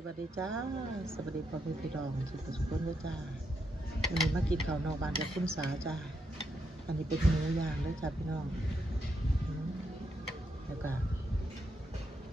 สวัสดีจ้า สวัสดีพ่อพี่พี่น้องทุกทุกคนด้วยจ้าวันนี้มากินข้าวนอกบ้านกับคุณสาจ้า อันนี้เป็นหมูย่างเลยจ้าพี่น้องแล้วก็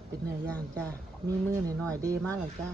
เป็นเนื้อย่างจ้า มีมือหน่อยๆดีมากเลยจ้า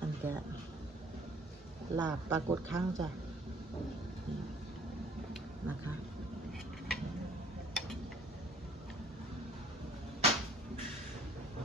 อันแกลาบปลากดข้างจ้านี่นะคะ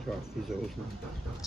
Ja, vieze oven.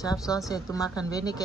ชอบซอสเสร็จตุมากันเวนี่แก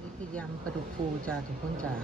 นี่คือยำปลาดุกฟูจ้าทุกคนจ้า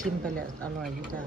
ชิมไปแล้วอร่อยอยู่จ้า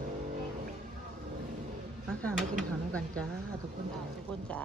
มาค่ะมากินข้าวน้ำกันจ้าทุกคนจ้าทุกคนจ้า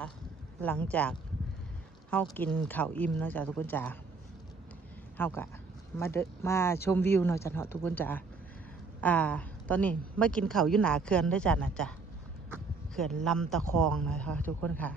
หลังจากเฮากินข้าวอิ่มเนาะจ้าทุกคนจ้าเฮากะมาเดมาชมวิวเนาะจ้าเนาะทุกคนจ้าอ่า ตอนนี้มากินข้าวอยู่หนาเขื่อนด้วยจ้านะจ้า ขื่อนลำตะคองนะคะ ทุกคนค่ะ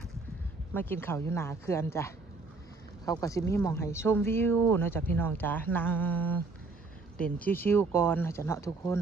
มากินข้าวอยู่หนาเขื่อนจ้ะเขาก็สิมีมองให้ชมวิวนะจ้ะพี่น้องจ้ะนั่งเด่นชิวๆก่อนนะจ้ะเนาะทุกคน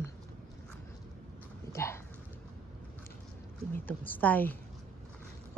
จ้ะมีต้นไทร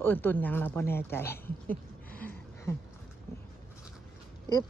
เอิ้นต้นยังเราพอแน่ใจอึ๊บ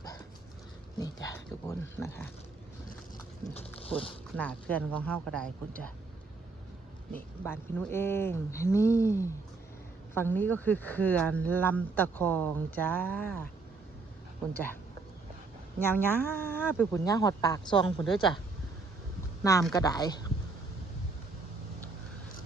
นี่จ้ะทุกคนนะคะคุณหนาเขื่อนของเฮาก็ได้คุณจ้ะ นี่บ้านพี่นุเอง นี่ ฝั่งนี้ก็คือเขื่อนลำตะคองจ้าคุณจ้ะยาวๆาไปผุนย่าหอดปากซองผุนด้อจ้ะน้ำกระได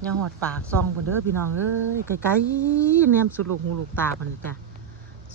ย่าหอดปากซองผุนเด้อพี่น้องเอ้ยไกลๆแนมสุดลูกหูลูกตาผุนจ้ะ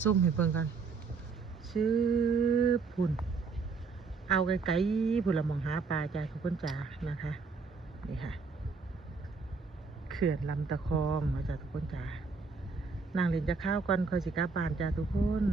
ซุ่มให้เบิ่งกันชื่อผุนเอาไกลๆผุนละมองหาปลาจ้ะทุกคนจ้านะคะนี่ค่ะ ขื่อนลำตะคองมาจากทุกคนจ้านางเล่นจะข้าวก่อนคอยสิกลับานจ้าทุกคน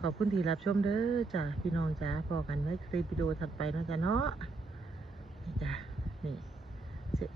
ขอบคุณที่รับชมเด้อจ้าพี่น้องจ้าพอกันในคลิปวิดีโอถัดไปนะจ้าเนาะนี่จ้านี่เสร็จ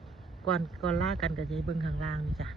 ก่อนก่อนล่ากันกับยายเบิ้งข้างล่างนี่จ้า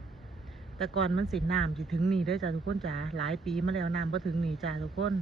แต่ก่อนมันสิน้ำสิถึงนี่ด้อจ้าทุกคนจ้าหลายปีมาแล้วน้ำพอถึงนี่จ้าทุกคน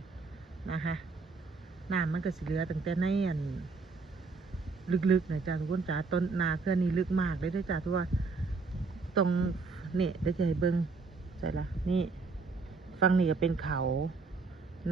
นะคะน้ำมันก็สิเหลือตั้งแต่ในอันลึกๆนะจ้าทุกคนจ้าต้นนาเคลื่อนนี่ลึกมากเลยด้อจ้าทุกว่า ตรงนี่เดี๋ยวจะให้เบิ้งใช่ละนี่ฟังนี่ก็เป็นเขา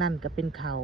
นั่นก็เป็นเขา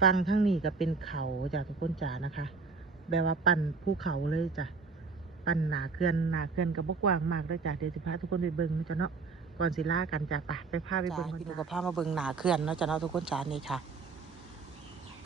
ฟังทั้งนี้ก็เป็นเขาจากทุกคนจ๋านะคะ แบบว่าปั่นภูเขาเลยจ้ะ ปั่นหนาเขื่อนหนาเขื่อนก็บกว้างมากเลยจ้ะเดี๋ยวสิพาทุกคนไปเบิ้งนะจ๊ะเนาะ ก่อนสิล่ากันจ้ะไปไปพาไปเบิ้งกันพี่หนูกับพามาเบิ้งหนาเขื่อนเนาะจ้ะเนาะทุกคนจ๋านี่ค่ะ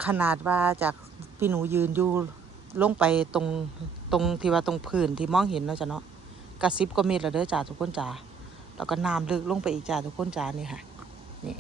ขนาดว่าจากพี่หนูยืนอยู่ลงไปตรงตรงที่ว่าตรงพื้นที่มองเห็นเนาะจ้ะเนาะ กระซิบก็เมตรแล้วเด้อจ้าทุกคนจ้าแล้วก็น้ำลึกลงไปอีกจ้าทุกคนจ้านี่ค่ะ นี่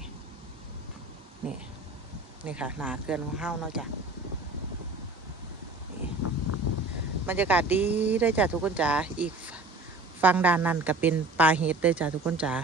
นี่ นี่ค่ะ หนาเกลือนของเฮ้าเนาะจ้ะนี่บรรยากาศดีได้อจ้าทุกคนจ้าอีกฟังด้านนั้นก็เป็นปลาเห็ดเด้อจ้าทุกคนจ้า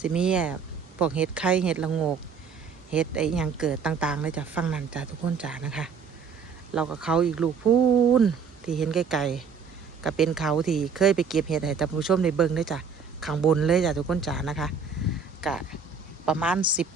สิมีแอบพวกเห็ดไข่เห็ดละงกเห็ดไอ้ยังเกิดต่างๆเลยจ้ะฟังนั่นจ้าทุกคนจ้านะคะ เรากับเขาอีกลูกพูนที่เห็นไกลๆ ก็เป็นเขาที่เคยไปเก็บเห็ดให้ท่านผู้ชมได้เบิ่งด้วยจ้ะข้างบนเลยจ้ะทุกคนจ๋านะคะกะประมาณสิบ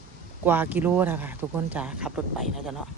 กว่ากิโลนะคะทุกคนจ๋าขับรถไปนะจ๊ะเนาะ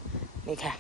นี่ค่ะ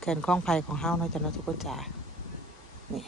เขื่อนคลองไผ่ของเฮานะจ๊ะเนาะทุกคนจ๋านี่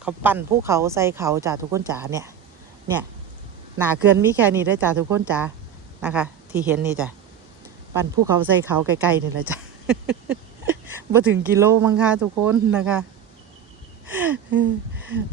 เขาปั่นภูเขาใส่เขาจ้ะทุกคนจ๋าเนี่ย เนี่ยหนาเขื่อนมีแค่นี้ได้จ้ะทุกคนจ๋านะคะ ที่เห็นนี่จ้ะปั่นภูเขาใส่เขาใกล้ๆนี่แหละจ้ะมาถึงกิโลมั้งค่ะทุกคนนะคะ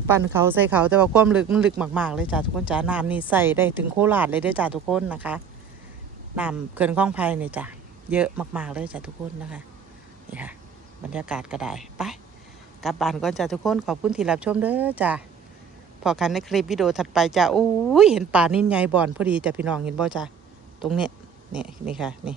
ปั่นเขาใส่เขาแต่ว่าความลึกมันลึกมากๆเลยจ้าทุกคนจ้าน้ำนี่ใส่ได้ถึงโคราชเลยเด้จ้าทุกคนนะคะน้ำเขื่อนคลองไผ่นี่จ้ะเยอะมากๆเลยจ้าทุกคนนะคะนี่ค่ะ บรรยากาศก็ได้ไปกลับบ้านก่อนจ้าทุกคนขอบคุณที่รับชมเด้อจ้าพอกันในคลิปวิดีโอถัดไปจ้าโอ้ยเห็นป่านิ่นใหญ่บ่อนพอดีจ้าพี่น้องเห็นบ่จ้าตรงเนี้ยนี่นี่ค่ะนี่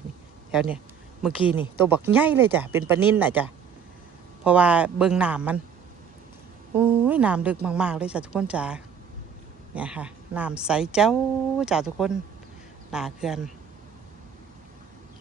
แถวเนี้ยเมื่อกี้นี่ตัวบักใหญ่เลยจ้ะเป็นปลานิ่นน่ะจ้ะเพราะว่าเบิ่งน้ำมัน โอ้ยน้ำดึกมากๆเลยจ้ะทุกคนจ้าเนี่ยค่ะน้ำใสเจ้าจ้าทุกคนหนาเขื่อน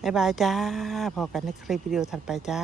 บายบายจ้า พอกันในคลิปวิดีโอถัดไปจ้า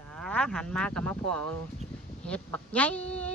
จ้าหันมากับมาพอเห็ดบักใหญ่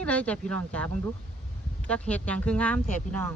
เลยจ้ะพี่น้องจ้าบังดูจักเห็ดหยังคืองามแท้พี่น้อง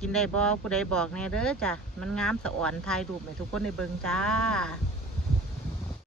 กินได้บ่ผู้ใดบอกแน่เด้อจ้ะมันงามสะอ่อนถ่ายรูปให้ทุกคนได้เบิ่งจ้า